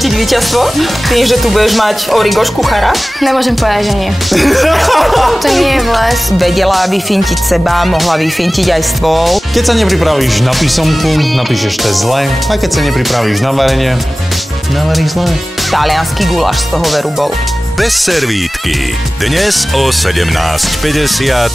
zistiť víťazstvo? Tým, že tu budeš mať Origoš kuchára? Nemôžem povedať, že nie. to nie je vles. Vedela vyfintiť seba, mohla vyfintiť aj stôl. Keď sa nepripravíš na písomku, napíšeš to zle. A keď sa nepripravíš na varenie, navaríš zle. Talianský guláš z toho veru bol. Bez servítky. Dnes o 17.50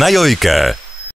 na Jojke.